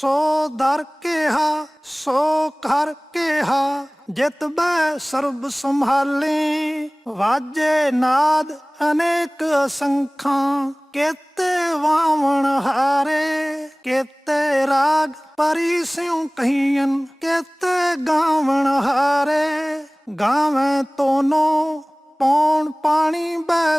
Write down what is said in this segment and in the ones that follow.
ਸੋ ਦਰ ਕਿਹਾ, ਸੋ ਕਰ ਕਿਹਾ, ਜਿਤ ਬੈ ਸਰਬ ਸੰਭਾਲੇ। ਵਾਜੇ ਨਾਦ ਅਨੇਕ ਸੰਖਾਂ, ਕੇਤੇ ਵਾਵਣ ਹਾਰੇ। ਕੇਤੇ ਰਾਗ ਪਰੀ ਸਿਉ ਕਹੀਆਂ ਕੇਤੇ ਗਾਵਣ ਹਾਰੇ। ਗਾਵੇਂ ਤੋਨੋ ਪੌਣ ਪਾਣੀ ਬੈ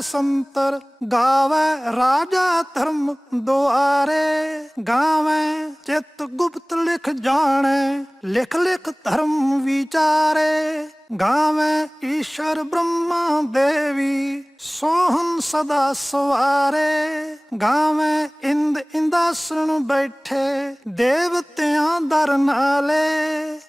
ਸੰਤਰ ਗਾਵੇ ਰਾਜਾ ਧਰਮ ਦੁਆਰੇ। ਗਾਵੇ ਚਿਤ ਗੁਪਤ ਲਿਖ ਜਾਣੇ, ਲਿਖ ਲਿਖ ਧਰਮ ਵਿਚਾਰੇ। ਗਾਵੇ ਈਸ਼ਰ ਬ੍ਰਹਮਾ ਦੇਵੀ ਸੋਹਨ ਸਦਾ ਸਵਾਰੇ। ਗਾਵੇ ਇੰਦ ਇੰਦਾਸਣ ਬੈਠੇ ਦੇਵਤਿਆਂ ਦਰ ਨਾਲੇ।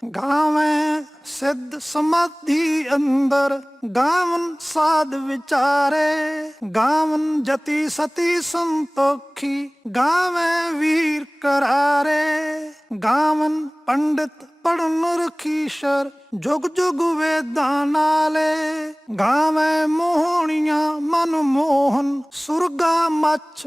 ਗਾਵੇ ਸਿੱਧ ਸਮਾਧੀ ਅੰਦਰ ਗਾਵਨ ਸਾਧ ਵਿਚਾਰੇ। ਗਾਵਨ ਜਤੀ ਸਤੀ ਸੰਤੋਖੀ ਗਾਵੇ ਵੀਰ ਕਰਾਰੇ। ਗਾਵਨ ਪੰਡਿਤ ਪੜਨ ਰਖੀਸ਼ਰ ਜੁਗ ਜੁਗ ਵੇਦਾਂ ਨਾਲੇ। ਗਾਵੇ ਮੋਹਣੀਆਂ ਮਨ ਮੋਹਨ, ਸੁਰਗਾ ਮੱਛ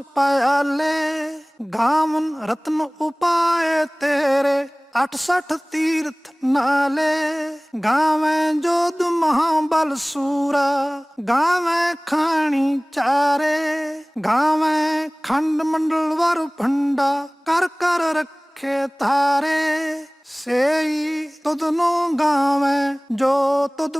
ਪਿਆਲੇ। ਗਾਵਨ ਰਤਨ ਉਪਾਏ ਤੇਰੇ 68 ਤੀਰਥ ਨਾਲੇ। ਗਾਵੇਂ ਜੋਧ ਮਹਾਬਲ ਸੂਰਾ, ਗਾਵੇਂ ਖਾਣੀ ਚਾਰੇ। ਗਾਵੇਂ ਖੰਡ ਮੰਡਲ ਵਰ ਭੰਡਾ, ਕਰ ਕਰ ਰੱਖੇ ਤਾਰੇ। ਸੇਈ ਤੁਧ ਨੂੰ ਗਾਵੇਂ, ਜੋ ਤੁਧ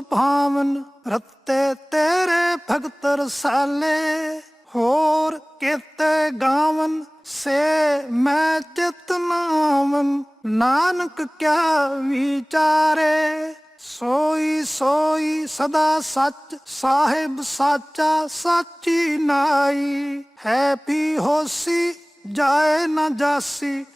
ਭਾਵਨ ਰੱਤੇ ਤੇਰੇ ਭਗਤ ਰਸਾਲੇ ਹੋਰ ਕੀਤੇ ਗਾਵਨ, ਸੇ ਮੈਂ ਚਿਤ ਨਾਮਨ ਨਾਨਕ ਕਿਆ ਵਿਚਾਰੇ। ਸੋਈ ਸੋਈ ਸਦਾ ਸੱਚ, ਸਾਹਿਬ ਸਾਚਾ ਸਾਚੀ ਨਾਈ, ਹੈ ਵੀ ਹੋਸੀ ਜਾਏ ਨਾ ਜਾਸੀ,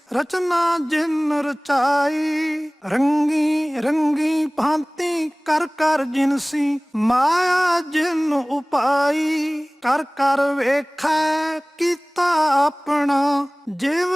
ਰਚਨਾ ਜਿਨ ਰਚਾਈ। ਰੰਗੀ ਰੰਗੀ ਭਾਂਤੀ ਕਰ ਕਰ ਜਿਨਸੀ ਮਾਇਆ ਜਿਨ ਉਪਾਈ। ਕਰ ਕਰ ਵੇਖੈ ਕੀਤਾ ਆਪਣਾ, ਜਿਵ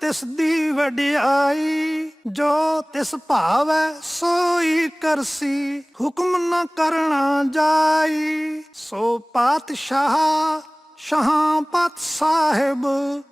ਤਿਸ ਦੀ ਵਡਿਆਈ। ਜੋ ਤਿਸ ਭਾਵੈ ਸੋਈ ਕਰਸੀ, ਹੁਕਮ ਨ ਕਰਨਾ ਜਾਈ। ਸੋ ਪਾਤਸ਼ਾਹ ਸ਼ਹਾਪਤ ਸਾਹਿਬ,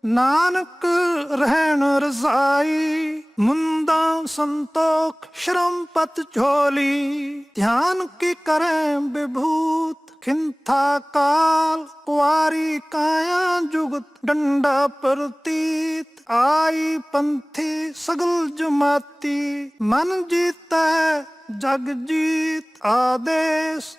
ਨਾਨਕ ਰਹਿਣ ਰਜ਼ਾਈ, ਮੁੰਦਾ ਸੰਤੋਖ ਸ਼ਰਮਪਤ ਝੋਲੀ। ਧਿਆਨ ਕੀ ਕਰੇ ਵਿਭੂਤ ਖਿੰਥਾ ਕਾਲ, ਕੁਆਰੀ ਕਾਇਆ ਜੁਗਤ, ਡੰਡਾ ਪ੍ਰਤੀਤ। ਆਈ ਪੰਥੀ ਸਗਲ ਜਮਾਤੀ, ਮਨ ਜੀਤੈ ਜਗ ਜੀਤ, ਆਦੇਸ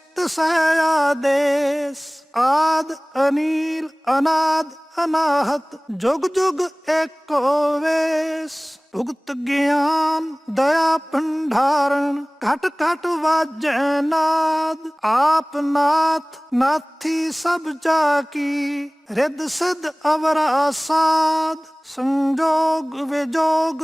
ਤਸੈ ਆਦੇਸ ਆਦ ਅਨੀਲ, ਅਨਾਦ, ਅਨਾਹਤ, ਜੁਗ ਜੁਗ ਏਕੋ ਵੇਸ। ਭੁਗਤ ਗਿਆਨ, ਦਇਆ ਭੰਡਾਰਨ, ਘਟ ਘਟ ਵਾਜੈ ਨਾਦ। ਆਪ ਨਾਥ, ਨਾਥੀ ਸਭ ਜਾ ਕੀ, ਰਿੱਧ ਸਿਧ ਅਵਰਾ ਸਾਧ ਸੰਜੋਗ ਵਿਜੋਗ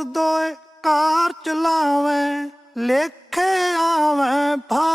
ਦੋਇ, ਕਾਰ ਚਲਾਵੇਂ, ਲੇਖੇ ਆਵੇਂ ਭਾਗ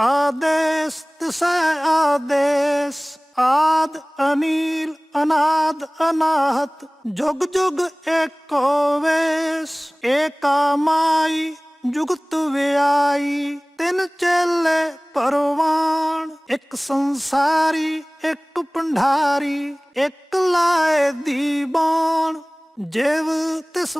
ਆਦੇਸ, ਤਿਸੈ ਆਦੇਸ, ਆਦ ਅਨੀਲ, ਅਨਾਦ ਅਨਾਹਤ, ਜੁਗ ਜੁਗ ਏਕੋ ਵੇਸ, ਏਕਾ ਮਾਈ, ਜੁਗਤ ਵਿਆਈ, ਤਿੰਨ ਚੇਲੇ ਪਰਵਾਨ, ਇੱਕ ਸੰਸਾਰੀ, ਇੱਕ ਭੰਡਾਰੀ, ਇੱਕ ਲਾਏ ਦੀਵਾਨ, ਜਿਵ ਤਿਸ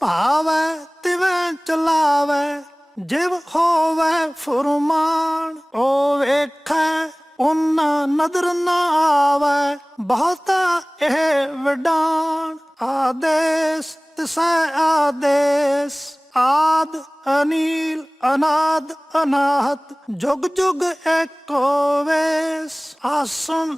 ਭਾਵੈ ਤਿਵੇਂ ਚਲਾਵੈ ਜਿਵ ਹੋਵੇ ਫੁਰਮਾਨ ਓ ਵੇਖੈ, ਉਹਨਾਂ ਨਦਰ ਨਾ ਆਵੈ, ਬਹੁਤਾ ਇਹ ਵਡਾਨ ਆਦੇਸ, ਤਿਸੈ ਆਦੇਸ, ਆਦ ਅਨੀਲ, ਅਨਾਦ ਅਨਾਹਤ, ਜੁਗ ਜੁਗ ਏਕੋ ਵੇਸ। ਆਸਣ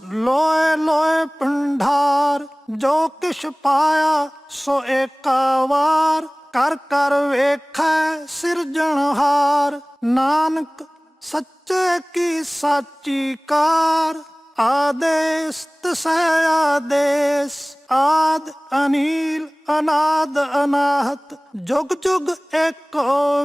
ਲੋਏ ਲੋਏ ਪੰਡਾਰ ਜੋ ਕਿਛ ਪਾਇਆ ਸੋ ਏਕਾ ਵਾਰ। ਕਰ ਕਰ ਵੇਖੈ ਸਿਰਜਣਹਾਰ ਨਾਨਕ ਸੱਚੇ ਕੀ ਸਾਚੀ ਕਾਰ। ਆਦੇਸ ਤਸੈ ਆਦੇਸ। ਆਦ ਅਨੀਲ, ਅਨਾਦ ਅਨਾਹਤ। ਜੁਗ ਜੁਗ ਏਕੋ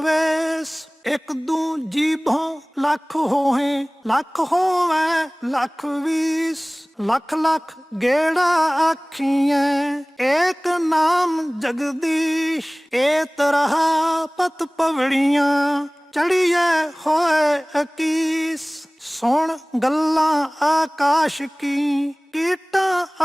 ਵੇਸ। ਇੱਕ ਦੂ ਜੀਭੋਂ ਲੱਖ ਹੋਏ ਲੱਖ ਹੋਵੇ, ਲੱਖ ਵੀਸ, ਲੱਖ ਲੱਖ ਗੇੜਾ ਆਖੀਐ। ਏਕ ਨਾਮ ਜਗਦੀਸ਼ ਏ ਤਰ੍ਹਾਂ ਪਤ ਪਵੜੀਆਂ ਚੜੀਏ ਹੋਏ ਅਕੀਸ। ਸੁਣ ਗੱਲਾਂ ਆਕਾਸ਼ ਕੀ, ਕੀਟਾਂ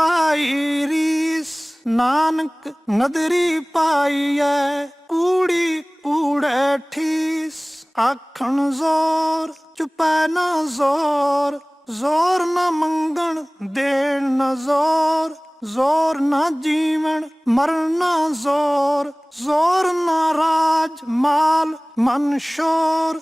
ਆਈ ਰੀਸ। ਨਾਨਕ ਨਦਰੀ ਪਾਈਐ, ਕੂੜੀ ਕੂੜੈ ਠੀਸ। ਆਖਣ ਜ਼ੋਰ, ਚੁਪੈ ਨਾ ਜ਼ੋਰ ਜ਼ੋਰ ਨਾ ਮੰਗਣ, ਦੇਣ ਨਾ ਜ਼ੋਰ ਜ਼ੋਰ ਨਾ ਜੀਵਨ ਮਰਨ ਨਾ ਜ਼ੋਰ ਜ਼ੋਰ ਨਾ ਰਾਜ, ਮਾਲ, ਮਨ ਸ਼ੋਰ,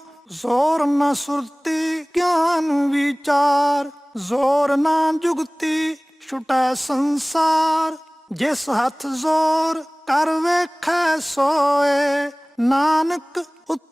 ਜ਼ੋਰ ਨਾ ਸੁਰਤੀ, ਗਿਆਨ ਵਿਚਾਰ, ਜ਼ੋਰ ਨਾ ਜੁਗਤੀ, ਛੁਟੈ ਸੰਸਾਰ, ਜਿਸ ਹੱਥ ਜ਼ੋਰ, ਕਰ ਵੇਖੈ ਸੋਏ, ਨਾਨਕ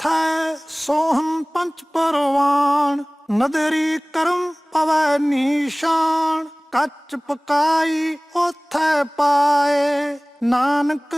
ਤਿੱਥੈ ਸੋਹਣ ਪੰਚ ਪਰਵਾਨ ਨਦਰੀ ਕਰਮ ਪਵੈ ਨੀਸ਼ਾਨ ਕੱਚ ਪਕਾਈ ਉਥੈ ਪਾਏ, ਨਾਨਕ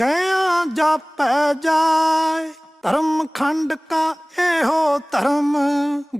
ਗਿਆ ਜਾਪੈ ਜਾਏ। ਧਰਮ ਖੰਡ ਕਾ ਇਹੋ ਧਰਮ,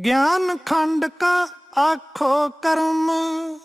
ਗਿਆਨ ਖੰਡ ਕਾ ਆਖੋ ਕਰਮ,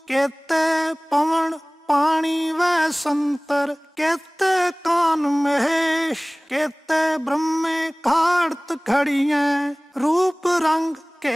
ਕੇਤੇ ਪਵਨ ਪਾਣੀ ਵੈ ਸੰਤਰ, ਕੇਤੇ ਕਾਨ ਮਹੇਸ਼, ਕੇਤੇ ਬ੍ਰਹਮੇ ਘਾੜਤ ਖੜੀਐ। ਰੂਪ ਰੰਗ ਕੇ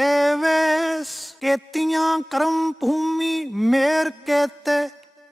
ਕੇਤੀਆਂ ਕਰਮ ਭੂਮੀ ਮੇਰ ਕੇਤੇ।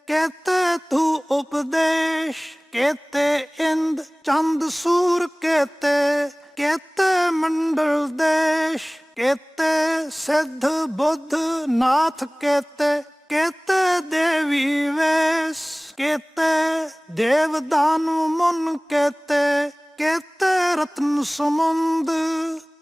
ਕੇਤੇ ਤੂ ਉਪਦੇਸ਼, ਕੇਤੇ ਇੰਦ ਚੰਦ ਸੂਰ ਕੇਤੇ। ਕੇਤੇ ਮੰਡਲ ਦੇਸ਼, ਕੇਤੇ ਸਿੱਧ ਬੁੱਧ ਨਾਥ ਕੇਤੇ। ਕੇਤੇ ਦੇਵੀ ਕੇਤੇ ਦੇਵ ਦਾਨੁ ਮਨ ਕੇਤੇ ਕੇਤੇ ਰਤਨ ਸਮੁੰਦ,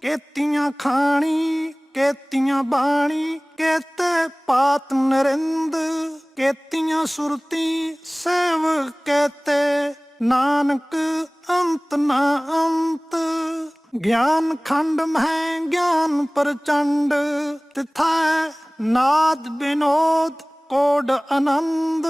ਕੇਤੀਆਂ ਖਾਣੀ, ਕੇਤੀਆਂ ਬਾਣੀ, ਕੇਤੇ ਪਾਤ ਨਰਿੰਦ, ਕੇਤੀਆਂ ਸੁਰਤੀ ਸੇਵ ਕੇਤੇ, ਨਾਨਕ ਅੰਤ ਨਾ ਅੰਤ। ਗਿਆਨ ਖੰਡ ਮਹਿ ਗਿਆਨ ਪ੍ਰਚੰਡ, ਤਿਥੈ ਨਾਦ ਬਿਨੋਦ ਕੋਡ ਆਨੰਦ।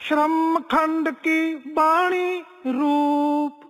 ਸ਼ਰਮ ਖੰਡ ਕੀ ਬਾਣੀ ਰੂਪ?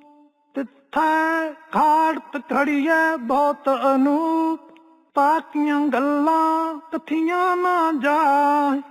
ਤਿਥੈ ਖਾੜਤ ਖੜੀਐ ਬਹੁਤ ਅਨੂਪ। ਤਾਕੀਆਂ ਗੱਲਾਂ ਕਥੀਆਂ ਨਾ ਜਾਏ।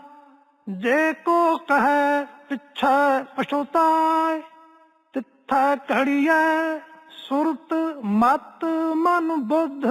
ਜੇ ਕੋ ਕਹੈ ਪਿਛੈ ਪਛੋਤਾਏ। ਤਿਥੈ ਖੜੀਐ ਸੁਰਤ ਮਤ ਮਨ ਬੁੱਧ।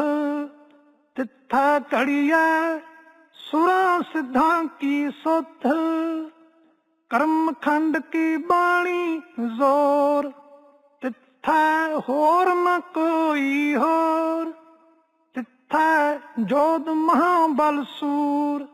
ਤਿਥੈ ਖੜੀਐ ਸੁਰਾਂ ਸਿੱਧਾਂ ਕੀ ਸੁੱਧ। ਕਰਮ ਖੰਡ ਕੀ ਬਾਣੀ ਜ਼ੋਰ? ਤਿੱਥੈ ਹੋਰ ਨ ਕੋਈ ਹੋਰ। ਤਿੱਥੈ ਜੋਧ ਮਹਾਬਲ ਸੂਰ।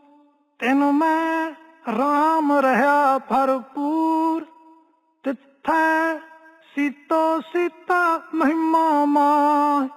ਤੈਨੂੰ ਮੈਂ ਰਾਮ ਰਹਾ ਭਰਪੂਰ। ਤਿੱਥੈ ਸੀਤੋ ਸੀਤਾ ਮਹਿਮਾ ਮਾਹ।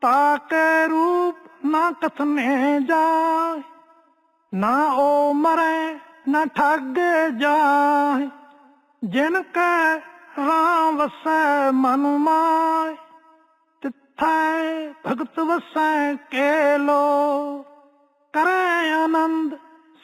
ਤਾਕੇ ਰੂਪ ਨਾ ਕਥਨੇ ਜਾਏ ਨਾ ਓ ਮਰੇ ਨਾ ਠੱਗੇ ਜਾਏ, ਜਿਨ ਕੈ ਰਾਮ ਵਸੈ ਮਨ ਮਾਏ, ਤਿਥੈ ਭਗਤ ਵਸੈ ਕੇਲੋ, ਕਰੈ ਆਨੰਦ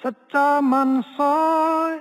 ਸੱਚਾ ਮਨ ਸੋਏ,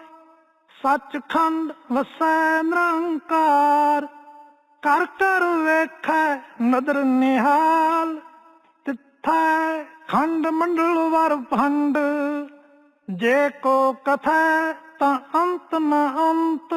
ਸੱਚਖੰਡ ਵਸੈ ਨਿਰੰਕਾਰ, ਕਰ ਕਰ ਵੇਖੈ ਨਦਰ ਨਿਹਾਲ, ਤਿਥੈ ਖੰਡ ਮੰਡਲ ਵਰ ਭੰਡ ਜੇ ਕੋ ਕਥੈ ਤਾਂ ਅੰਤ ਨ ਅੰਤ,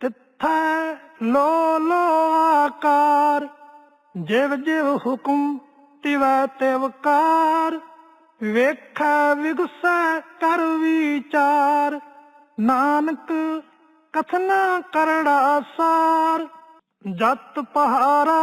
ਤਿਥੈ ਲੋ ਲੋ ਆਕਾਰ। ਜਿਵ ਜਿਵ ਹੁਕਮ ਤਿਵੈ ਤਿਵਕਾਰ ਵੇਖੈ ਵਿਗਸੈ ਕਰ ਵਿਚਾਰ। ਨਾਨਕ ਕਥਨਾ ਕਰੜਾ ਸਾਰ, ਜਤ ਪਹਾਰਾ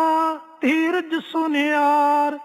ਧੀਰਜ ਸੁਨਿਆਰ।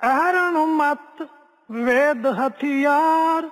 ਅਹਰਣ ਮਤ ਵੇਦ ਹਥਿਆਰ,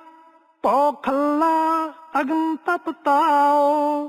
ਪੋਖਲਾ ਅਗਨ ਤਪਤਾਓ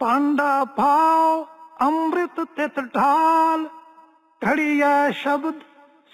ਪਾਂਡਾ ਭਾਉ, ਅੰਮ੍ਰਿਤ ਤਿਤ ਢਾਲ ਘੜੀਐ ਸ਼ਬਦ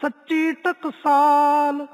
ਸੱਚੀ ਟਕਸਾਲ।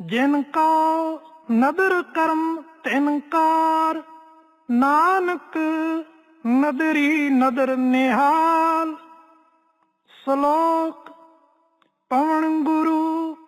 ਜਿਨ ਕੋ ਨਦਰ ਕਰਮ ਤਿਨਕਾਰ ਨਾਨਕ ਨਦਰੀ ਨਦਰ ਨਿਹਾਲ। ਸ਼ਲੋਕ, ਪਵਨ ਗੁਰੂ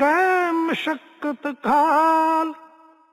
ਗਏ ਮਸ਼ਕਤ ਖਾਲ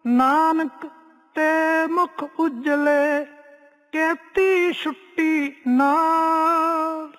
ਨਾਨਕ ਤੇ ਮੁਖ ਉਜਲੇ ਕੇਤੀ ਛੁੱਟੀ ਨਾਲ।